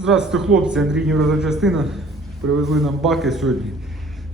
Здравствуйте, хлопці, Андрій Єврозапчастина. Привезли нам баки сьогодні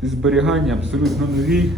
зі зберігання, абсолютно нові.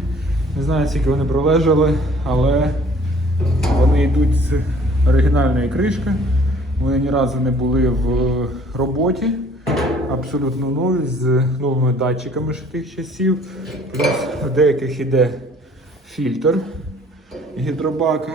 Не знаю, скільки вони пролежали, але вони йдуть з оригінальної кришки. Вони ні разу не були в роботі. Абсолютно нові, з новими датчиками ще тих часів. Плюс в деяких іде фільтр гідробака.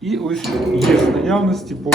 І ось є в наявності по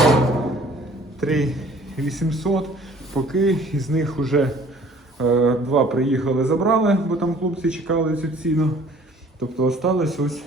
3800, поки із них вже е, два приїхали, забрали, бо там хлопці чекали цю ціну. Тобто осталось ось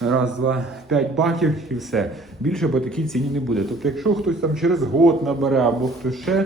раз, два, п'ять баків і все. Більше по такій ціні не буде. Тобто, якщо хтось там через год набере або хтось ще,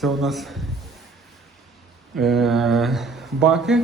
це у нас е, баки,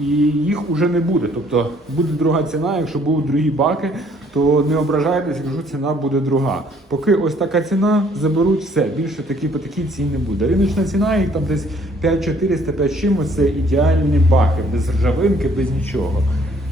і їх вже не буде. Тобто буде друга ціна, якщо будуть другі баки, то не ображайтесь, якщо ціна буде друга. Поки ось така ціна, заберуть все. Більше такі по такій ціні не буде. Риночна ціна їх там десь 5400, 5 чимось, це ідеальні баки, без ржавинки, без нічого.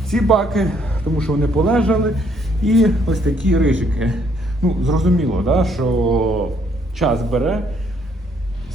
Ці баки, тому що вони полежали, і ось такі рижики. Ну, зрозуміло, да, що час бере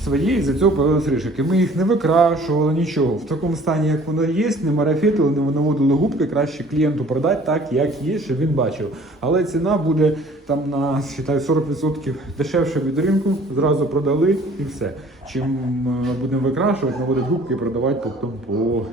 свої, і за цього появилися рижики. Ми їх не викрашували, нічого. В такому стані, як воно є, не марафетили, не наводили губки, краще клієнту продати так, як є, щоб він бачив. Але ціна буде там на вважаю, 40% дешевше від ринку, зразу продали і все. Чим е, будемо викрашувати, наводити губки і продавати потім по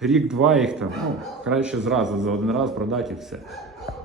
рік-два їх там. Ну, краще зразу за один раз продати і все.